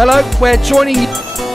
Hello, we're joining you.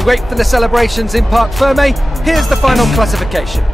We wait for the celebrations in Parc Ferme, here's the final classification.